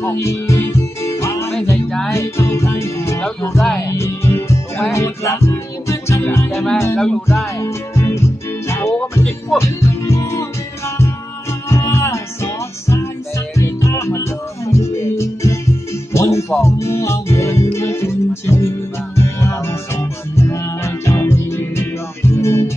ไม่ใส่ใจเราอยู่ได้ถูกไหมใช่ไหมเราอยู่ได้โอ้ก็มันจิตพวก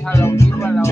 ถ้าเราคิดว่าเรา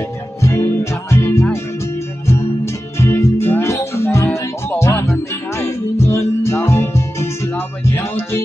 เราไปเที่ยวที่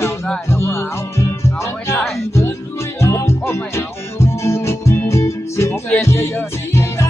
เราได้เราก็เอาเอาไม่ได้ผมก็ไม่เอาผมเรียนเยอะๆเนี่ย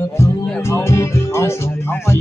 ผมเนี่ยเขาเขาเขามา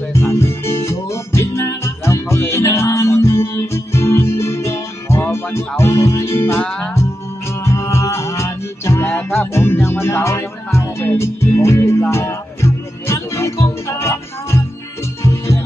เเขาร์ผมกินปลาแต่ถ้าผมยังวันเสาร์ยังไม่มาผมเลยผมรีบลาแล้ว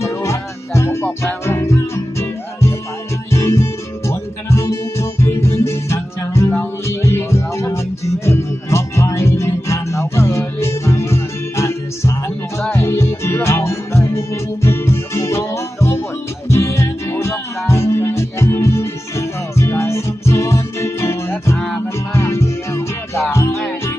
ไม่รู้นแต่ผมบอกแฟนว่า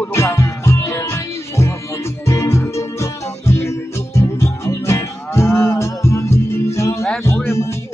ผมพูดทุกครั้งผมว่า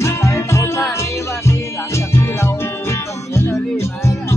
ไปไปโน้นบ้านนี้บ้านนี้หลังจากที่เราต้องเสียเนอรี่มาเนี่ย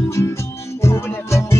กูไม่ได้เป็